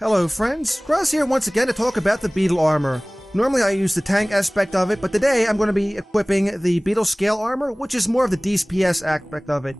Hello friends, Graz here once again to talk about the Beetle armor. Normally I use the tank aspect of it, but today I'm going to be equipping the Beetle scale armor, which is more of the DPS aspect of it.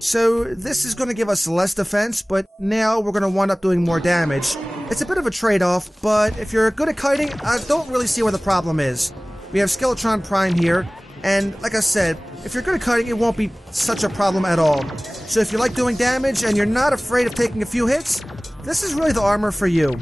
So this is going to give us less defense, but now we're going to wind up doing more damage. It's a bit of a trade-off, but if you're good at kiting, I don't really see where the problem is. We have Skeletron Prime here, and like I said, if you're good at kiting, it won't be such a problem at all. So if you like doing damage and you're not afraid of taking a few hits, this is really the armor for you.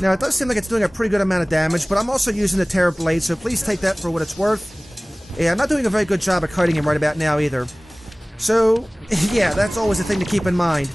Now, it does seem like it's doing a pretty good amount of damage, but I'm also using the Terra Blade, so please take that for what it's worth. Yeah, I'm not doing a very good job of kiting him right about now either. So, yeah, that's always a thing to keep in mind.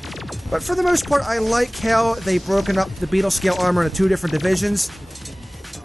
But for the most part, I like how they've broken up the Beetle Scale armor into two different divisions.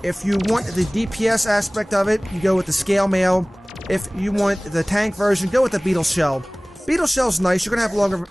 If you want the DPS aspect of it, you go with the Scale Mail. If you want the tank version, go with the Beetle Shell. Beetle Shell's nice, you're gonna have longer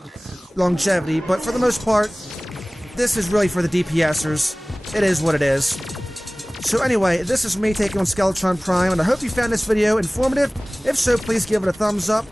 longevity, but for the most part, this is really for the DPSers. It is what it is. So anyway, this is me taking on Skeletron Prime, and I hope you found this video informative. If so, please give it a thumbs up.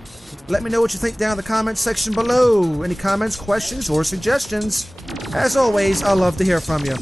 Let me know what you think down in the comments section below. Any comments, questions, or suggestions. As always, I love to hear from you.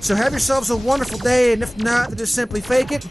So have yourselves a wonderful day, and if not, just simply fake it.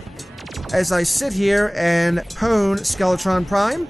As I sit here and hone Skeletron Prime.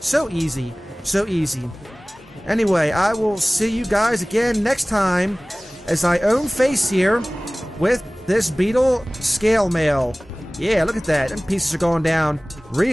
So easy. So easy. Anyway, I will see you guys again next time as I own face here with this Beetle Scale Mail. Yeah, look at that. Them pieces are going down real